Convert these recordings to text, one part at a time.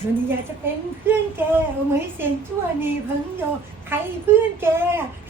ส่วนที่อยากจะเป็นเพื่อนแกเหมยเสียงชั่วนีเพิงโย ใครเพื่อนแก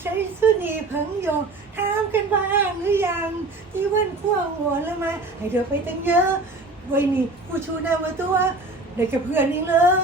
ใช้ชื่อนี่เพิงโยถามกันบ้างหรือยัง ที่เว้นขั้วหัวแล้วมาให้เธอไปตั้งเยอะไว้นี่ผู้ชูหน้ามาตัวได้กับเพื่อนเองเลย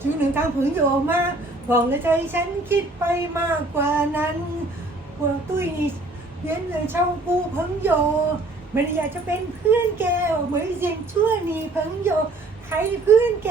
ชื่อหนึ่งทางเพิงโยมาบอกเลยใจฉันคิดไปมากกว่านั้นว่าตุ้ยนี่เรียนเลยเช่าปูเพิงโยไม่ได้อยากจะเป็นเพื่อนแกเหมือนเสียงชั่วนี่เพิงโย ใครเพื่อนแก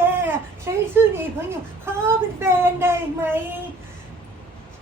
ใช้ชื่อนี่เพิ่งโยขอเป็นแฟนได้ไหม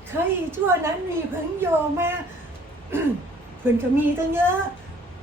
เคยชั่วนั้นมีเพิ่งโยมาเพื่อนก็มีตั้งเยอะ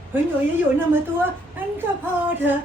เพิ่งโยจะอยู่นำมาตัวนั่นก็พอเถอะ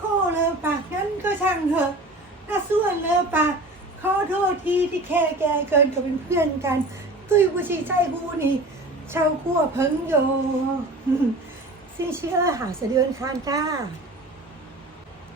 ข้อเลยปากนั้นก็ช่างเถอะถ้าส่วนเลยปากขอโทษทีที่แค่แกเกินกับเป็นเพื่อนกันตุ้ยกูชีใจกูนี่ชาวขั้วเพิ่งโยซิเชื่อหาเสดือนคานก้า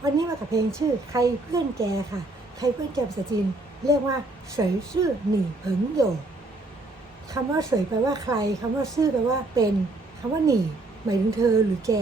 วันนี้มากับเพลงชื่อใครเพื่อนแกค่ะ ใครเพื่อนแกภาษาจีน เรียกว่าเสยชื่อหนีเพิงโยคำว่าเสยแปลว่าใครคำว่าชื่อแปลว่าเป็นคำว่าหนีหมายถึงเธอหรือแก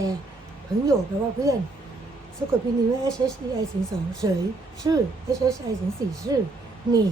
เพิงโยแปลว่าเพื่อนสะกดพิมพ์นี้ว่า H H E I สียงสองเสยชื่อ H H I สียงสี่ชื่อหนี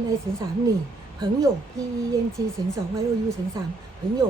N I สียงสามหนีเพิงโย P E N G สียงสอง Y O U สียงสามเพิงโย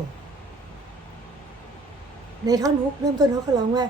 ในท่อนฮุกเริ่มต้นเขาก็ร้องว่า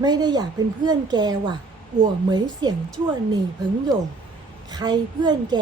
ไม่ได้อยากเป็นเพื่อนแกว่ะหัวเหมยเสียงชั่วหนีเพิงโยใครเพื่อนแก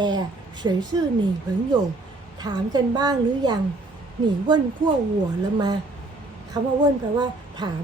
เฉยชื่อหนีเพิงโยถามกันบ้างหรือยัง หนีเว่นกั้วหัวแล้วมาคำว่าเว่นแปลว่า ถาม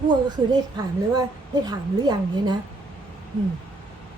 กั้วก็คือได้ถามเลยว่า ได้ถามหรือยังเนี่ยนะ อืม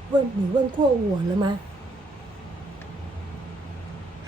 เว่นหนีเว่นกั้วหัวแล้วมา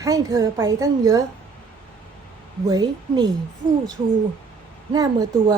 ให้เธอไปตั้งเยอะเวยหนีฟู่ชู หน้าเมือตัว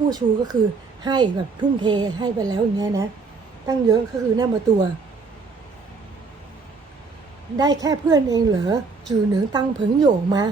ฟู่ชูก็คือให้แบบทุ่มเทให้ไปแล้วอย่างเงี้ยนะ ตั้งเยอะก็คือหน้ามือตัว ได้แค่เพื่อนเองเหรอจูเหนือตั้งเผิงโยงมา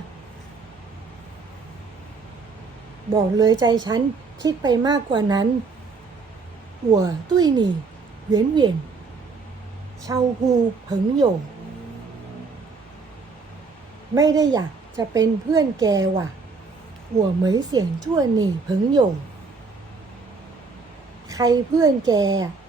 บอกเลยใจฉันคิดไปมากกว่านั้นหัวตุ้ยหนี่เหวียนเหวียนเชาฮูเผิงโยงไม่ได้อยากจะเป็นเพื่อนแกว่ะหัวเหมยเสียงชั่วหนีเพิงโยง ครเพื่อนแก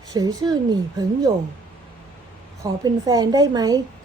เฉยชื่อหนีเพิงโยงขอเป็นแฟนได้ไหม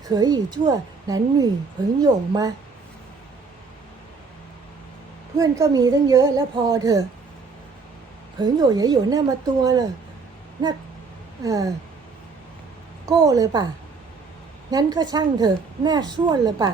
เคยอยู่ชั่วนั้นหนีเพิงโยงมา เพื่อนก็มีตั้งเยอะแล้วพอเถอะ เพิงโยย่าอยู่หน้ามาตัวเลยนักเอ่อโก้เลยป่ะ งั้นก็ช่างเถอะหน้าส่วนเลยป่ะ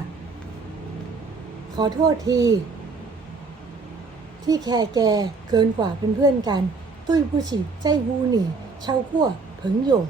ขอโทษที ที่แคร์แกเกินกว่าเป็นเพื่อนกัน ตุ้ยผู้ฉีใจวูหนีเชาขั้วเผิงโยง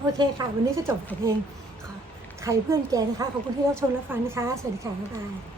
โอเคค่ะ วันนี้ก็จบแต่เพลงขอใครเพื่อนแกนะคะ ขอบคุณที่รับชมรับฟังนะคะ สวัสดีค่ะบ๊ายบาย